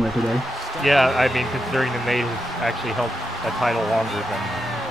somewhere today. Yeah, I mean, considering the Maid has actually held a title longer than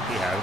he has.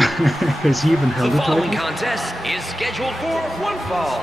Has he even held The a following title? contest is scheduled for one fall.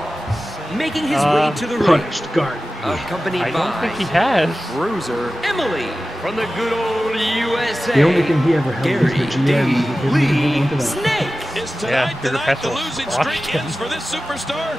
Making his Uh, way to the ring, Punched guard. accompanied I don't think he has. Bruiser. Emily from the good old USA. The only thing he ever held was Gary the GM. D. he didn't Lee to that. Snake. Is Yeah, tonight Bigger the night the losing streak ends for this superstar?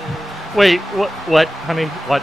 Wait, what? What, honey? What?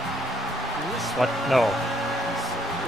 What? No.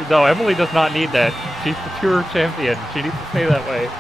No, Emily does not need that. She's the pure champion. She needs to stay that way.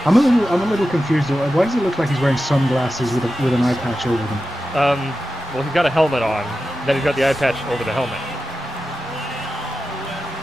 I'm a little, I'm a little confused. though. Why does it look like he's wearing sunglasses with a, with an eye patch over them? Um, well, he's got a helmet on. Then he's got the eye patch over the helmet.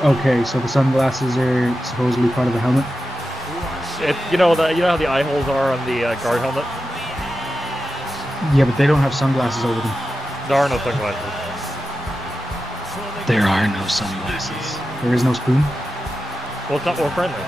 Okay, so the sunglasses are supposedly part of the helmet. You know the you know how the eye holes are on the uh, guard helmet. Yeah, but they don't have sunglasses over them. There are no sunglasses. There are no sunglasses. There is no spoon. Well, it's not more friendly.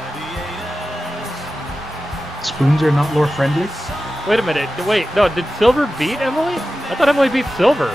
Spoons are not lore friendly. Wait a minute. Wait, no. Did Silver beat Emily? I thought Emily beat Silver.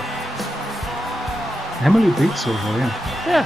Emily beats Silver, yeah. Yeah.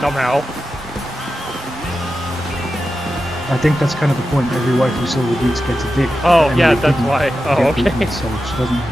Somehow. I think that's kind of the point. Every wife who Silver beats gets a dick. Oh, yeah, that's why. Oh, okay. beaten, so she doesn't.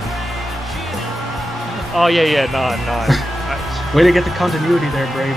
Oh yeah, yeah. Non. I- Way to get the continuity there, Brave.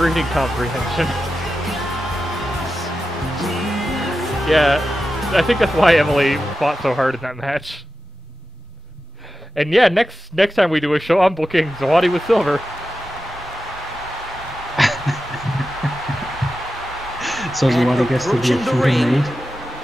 Reading comprehension. yeah, I think that's why Emily fought so hard in that match. And yeah, next next time we do a show, I'm booking Zawadi with Silver. So Zawadi gets to be a approaching the shooting ring. maid.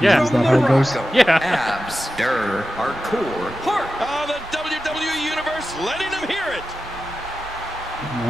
Yeah. Is that how it goes? Yeah. Abs, der, hardcore, heart. Oh, the WWE Universe letting him hear it.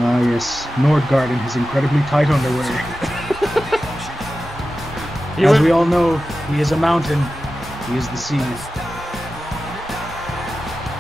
Ah, yes. Nordguard in his incredibly tight underwear. As was- we all know, he is a mountain. He is the sea.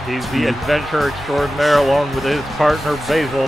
He's the adventure extraordinaire along with his partner Basil.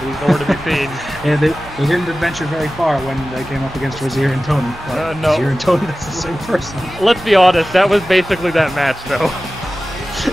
Who's nowhere to be seen. Yeah, they, they didn't adventure very far when they came up against Razir and Tony. Uh, no. Razir and Tony, that's the same person. Let's be honest, that was basically that match though.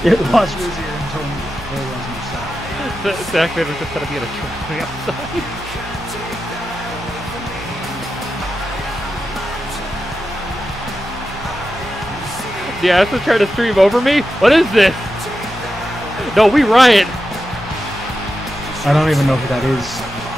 It was Razir and Tony. There was no. The Zack Vader just gonna be in a truck outside. Yeah, this is trying to stream over me? What is this? No, we riot. I don't even know who that is.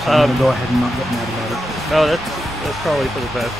So I'm Um, gonna go ahead and not get mad about it. No, that's that's probably for the best.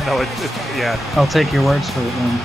no, it's, it's yeah. I'll take your words for it then.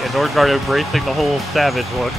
Yeah, Nordguard embracing the whole savage look.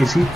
Is he?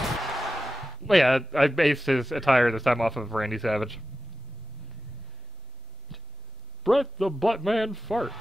Well, yeah, I based his attire this time off of Randy Savage. Brett the Buttman fart.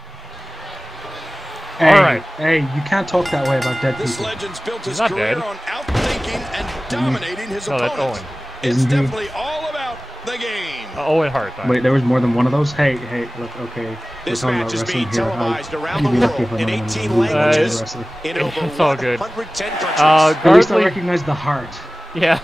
Hey, Alright. hey, you can't talk that way about dead This people. legend's built his not career dead. on outthinking and dominating his No, that's opponents. Owen. It's Isn't he? definitely all about the game. Uh, Owen Hart. sorry. Wait, there was more than one of those? Hey, hey, look, okay. This we're talking match about is wrestling being here. televised I, around you'd be the lucky if I world in know one of 18 those languages. wrestler. In over It's all good. 110 countries. Uh, At least I Guardly, recognize the heart. yeah.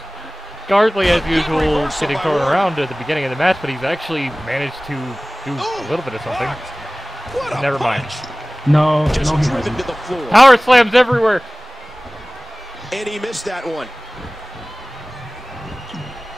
Guardly, as usual, getting thrown around at the beginning of the match, but he's actually managed to do a little bit of something. Never mind. No, Just no, driven hasn't. to the floor. Power slams everywhere. And he missed that one.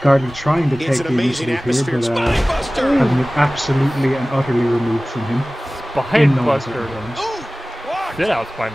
Gardner trying to It's take an the amazing initiative here, but uh, Spinebuster. having it absolutely and utterly removed from him. Spine in no buster. uncertain terms. Ooh, blocked. Sit out spine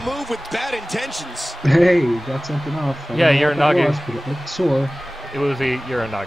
a move with bad intentions. Hey, got something off. I Yeah, don't know what that Uranage. was, but it looked sore. It was a Uranage.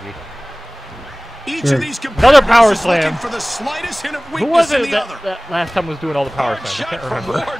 Each Sure. of these Another power slam. for the slightest hint of Who weakness was in it the that, other. that last time was doing all the power slams? I can't from remember.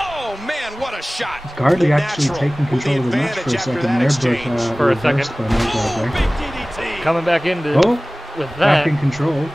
Oh man, what a shot! Guardly actually taking with control of the match for a second there, but uh, For a reversed second. by Nordguard there. Coming back into Oh, with back that. in control.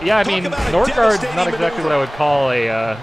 Yeah, I mean, about a Nordguard's devastating not exactly what I would call a uh,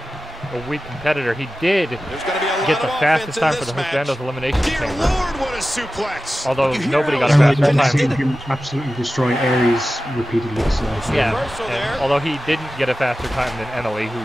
a weak competitor. He did There's going to be a lot get the fastest time for the match. Husbando's elimination Dear chamber. Lord, what a suplex! Although You nobody got a his And faster time. him absolutely destroy Aries repeatedly. So Yeah, and although he didn't get a faster time than Emily, who,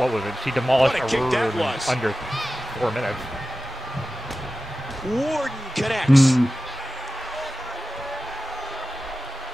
what was it? She demolished What a kick in under four minutes. Warden connects. Hmm.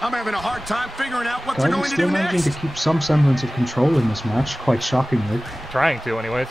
I'm having a hard time figuring out what they're Garden going to still do managing next. to keep some semblance of control in this match, quite shockingly. Trying to, anyways.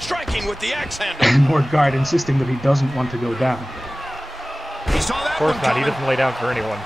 Striking with the axe handle. And guard, insisting that he doesn't want to go down. He saw that Of course one not. He doesn't lay down for anyone.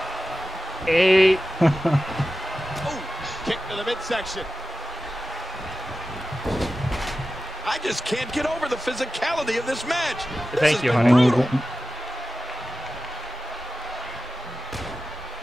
Eight. Oh, kick to the midsection. I just can't get over the physicality of this match. This Thank you, honey. brutal.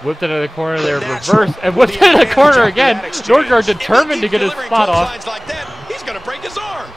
Whipped into the corner there, reverse, and with whipped into the corner again. that exchange. Nordguard If he determined to get his delivering spot off. clotheslines like that, he's going to break his arm.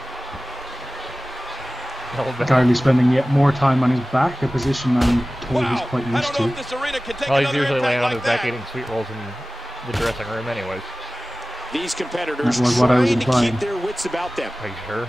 Held back. Guardly spending yet more time on his back, a position I'm told he's quite used don't know to. if this arena can take Well, he's usually laying on like his back that. eating sweet rolls in the dressing room, anyways. These competitors That was what I was trying to keep their wits about them. Are you sure?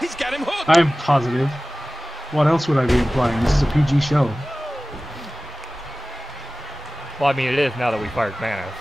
He's got him hooked. I'm positive. What else would I be implying? This is a PG show. Well, I mean, it is now that we fired Manis.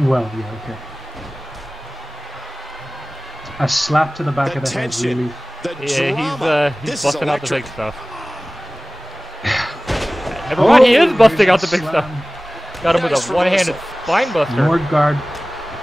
Well, yeah, okay. A slap to the back The of the head, really. The Yeah, drama. he's uh, he's this busting out the big stuff. Never mind, he is Oh, busting out the big slam. stuff. Got him with a one-handed reversal. spine buster. Nordguard.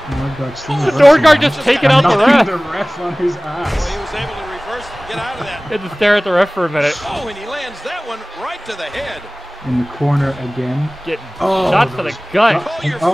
Nordguard still Oh, reversing Nordguard just taking out the ref. the ref on his Well, he was able to reverse, get out of that. Had to stare at the ref for a minute. Oh, and he lands that one right to the head. In the corner again. Getting Oh, shots to the gut. Call your Oh.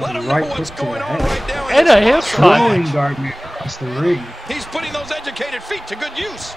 Let them know right what's to going the on head. right now. And a hip monster cut. Throwing match. Gardner across the ring. He's putting those educated feet to good use.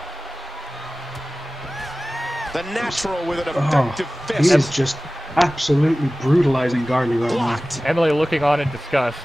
The natural with an Oh, effective he fist. is just absolutely brutalizing Guardly right now. Emily looking on in disgust.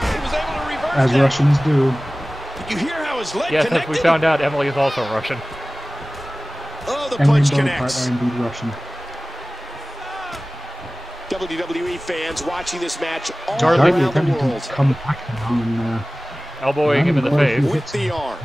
He was able to As that. Russians do. Did you hear how his leg Yes, as we found out, Emily is also Russian. The Emily punch Bonaparte connects. are indeed Russian. WWE fans watching this match all Guardly Guardly around the world to come back now and uh, Elbowing him in the face. he- with the arm.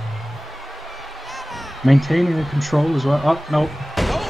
maintaining the control as well. Oh, no.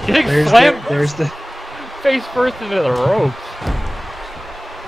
Getting There's the, there's the... face first into the ropes.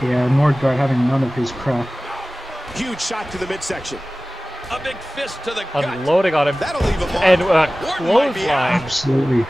Yeah, Nordguard having none of his crap. Huge shot to the midsection. A big fist to the gut. Unloading on him. That'll leave him. And uh, Orton might be out. clothesline. Absolutely.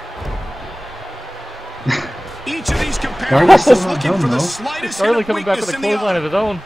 Each of these competitors is looking done, for the slightest hit of coming back with weakness a in the clothesline of his own.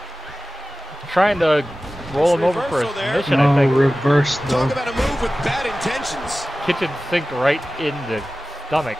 Trying to roll him over for a reversal there. submission, I think. reverse Talk about a move with bad intentions. Kitchen sink right in the stomach.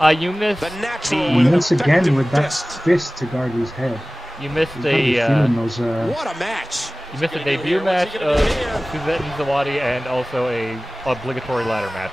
Uh, you missed The natural the with an again effective with that fist. fist to Guardly's head. you missed He's gotta be a uh, those, uh, What a match. You missed a What's he gonna do debut match of do? Suzette and Zawadi and also a obligatory ladder match.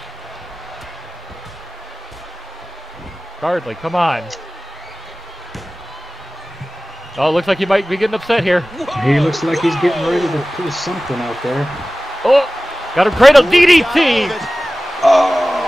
Guardly, come on. Oh, it looks like he might be getting upset here. he looks like he's getting ready to pull something out there. Oh, got him cradle DDT. Oh. oh!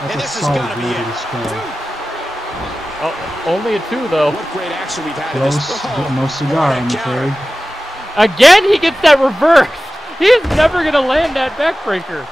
That's And a this is solid gotta be blow it. The skull. Oh, only a two though. What great action we've had in Close, this. but oh, no cigar, a I'm afraid. Again, he gets that reverse. He's never gonna land that backbreaker.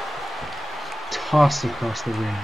Tossed across the ring.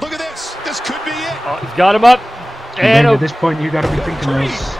Look at this. This could be it. Oh, he's got him up. And And then a at this point, you got to be thinking those.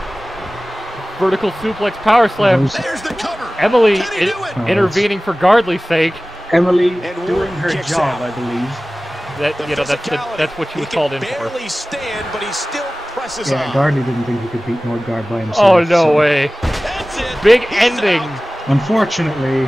vertical suplex power slam. those There's the cover. Emily Can he i- do it? Oh, intervening for Guardly's sake. Emily And doing her job, out. I believe. That The you know that's the, that's what she was he called in for. barely stand, but he still presses Yeah, on. Guardly didn't think he could beat Nordguard by himself. Oh no so- way! That's it. Big He's ending. out. Unfortunately,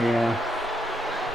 yeah.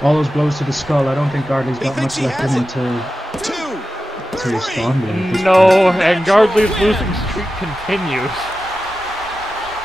All those blows to the skull, I don't think Guardly's He got much left in him it. to, Two. to respond with. No, and Guardly's losing streak continues.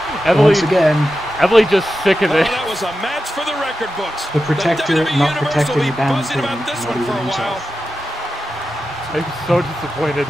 Point. Emily, Once again, Emily just sick of Oh, it. that was a match for the record books. the protector WWE not protecting be the damn buzzing this not even for a while. himself. I'm so disappointed.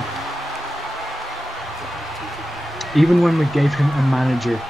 Even when we gave him a manager,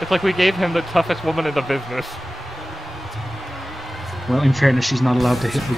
It's like we gave him the toughest woman in the business. well, in fairness, she's not allowed to hit. We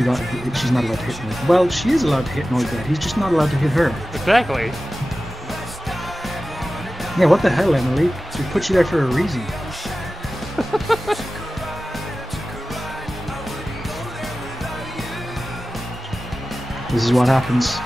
she's not allowed to hit Nordguard. Well, she is allowed to hit Nordguard. He's just not allowed to hit her. Exactly. Yeah, what the hell, Emily? We put you there for a reason. this is what happens.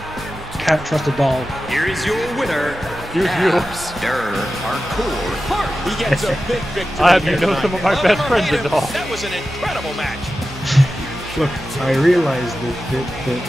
Can't trust a doll. Here is your winner, Here's you. Stir Hardcore Hart. He gets a big victory. I have you know some of my best Oliver friends Hayden, at all. That was an incredible match. Look, I realize that that, that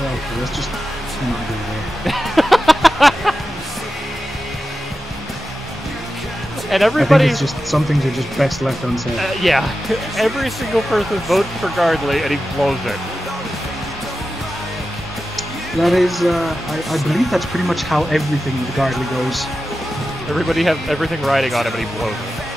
oh, okay, let's just not go there. And I everybody, think it's just some things are just best left unsaid. uh, yeah, every single person votes for Guardly, and he blows it. That is, uh, I, I believe that's pretty much how everything with Guardly goes. Everybody has everything riding on him, and he blows it.